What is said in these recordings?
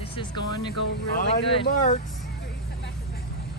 This is going to go really On your good. marks.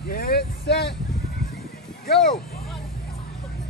Get set. Go.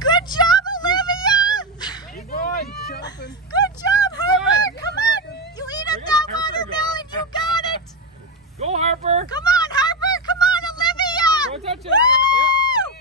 Good job, Olivia! Keep going. Jumping. Good job, Harper! Come on! You eat up Where's that Harper watermelon! You got it! Go, Harper. Come on, Harper! Come on, Olivia! Don't touch it. Woo!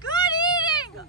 Good eating!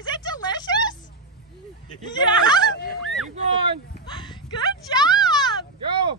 Is it delicious? Keep Yeah. going. Keep going. Good job! Go.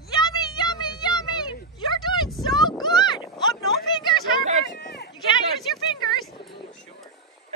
Yummy, yummy, yummy! You're doing so good! Oh, no fingers, Don't Harper! touch. You can't Don't use your fingers.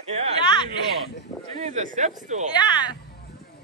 Yeah. Yeah. She needs, a step stool. Yeah.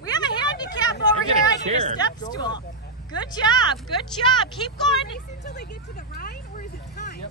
We have a handicap over here. a I need a step stool. Good job. Good job. Keep going. Race until they get to the ride, or is it time?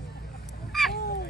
Oh,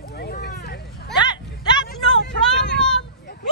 That that's no problem. Woo!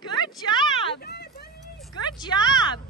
Good job. Good job.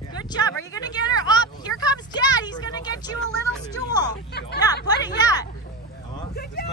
Good job. Are you gonna get her up? Here comes Dad. He's gonna get you a little stool. Yeah, put it. Yeah.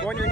Go on your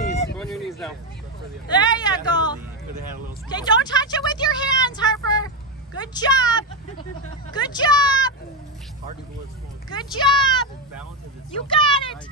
knees. Go on your knees now. There you go. Okay, don't touch it with your hands, Harper. Good job. Good job. Good job. You got it.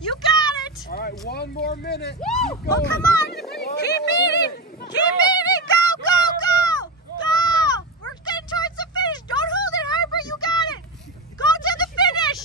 You got it. All right, one more minute. Woo! Keep Oh, come on. Keep eating. Keep eating. Go, go, go. Go. We're getting towards the finish. Don't hold it, Harper. You got it. Go to the finish.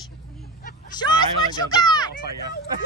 Show us what you got. Woo!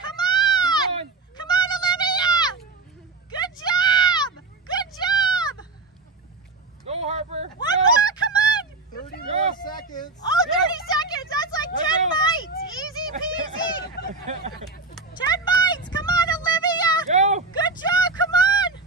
Come on. going. Come on, Olivia. Good job. Good job. Go, Harper. One Go. more. Come on. 30 more seconds. Oh, 30 Go. seconds. That's like Let's 10 go. bites. Easy peasy. 10 bites. Come on, Olivia. Go. Good job. Come on.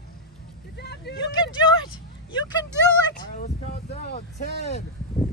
You can do it. You can do it. All right, let's count down. 10,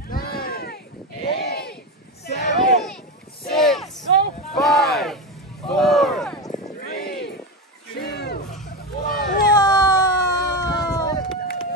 9, 8, 7, 6, 5, 4, 3, 2, 1. Whoa.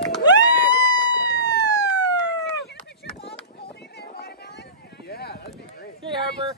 Woo! Yeah, that'd be great. Okay, Harper.